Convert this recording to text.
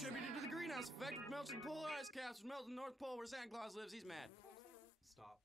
contributed to the greenhouse effect, which melts the polar ice caps, which melts the North Pole where Santa Claus lives. He's mad. Stop.